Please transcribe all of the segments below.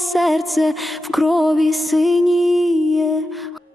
серце в крові синіє,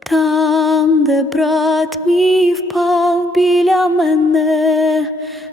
там, де брат мій впав біля мене,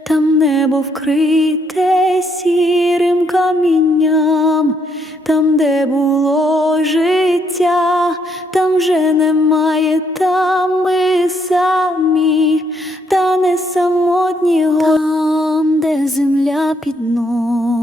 там небо вкрите сірим камінням, там, де було життя, там вже немає, там ми самі, та не самотні. Там, де земля під ног,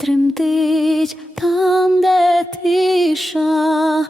тремтить, там, де тиша,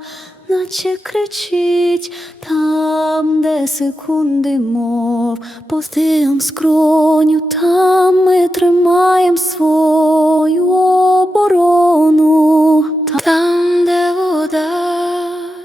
наче кричить, там, де секунди, мов, постигам скроню, там ми тримаєм свою оборону, там, де вода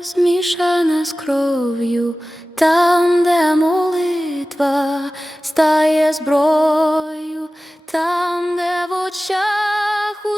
змішана з кров'ю, там, де молитва стає зброєю, там, де в очах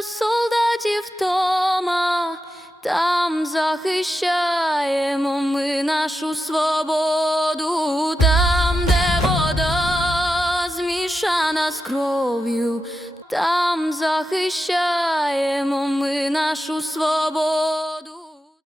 солдатів тома, там захищаємо ми нашу свободу, там, де вода змішана з кров'ю, там захищаємо ми нашу свободу.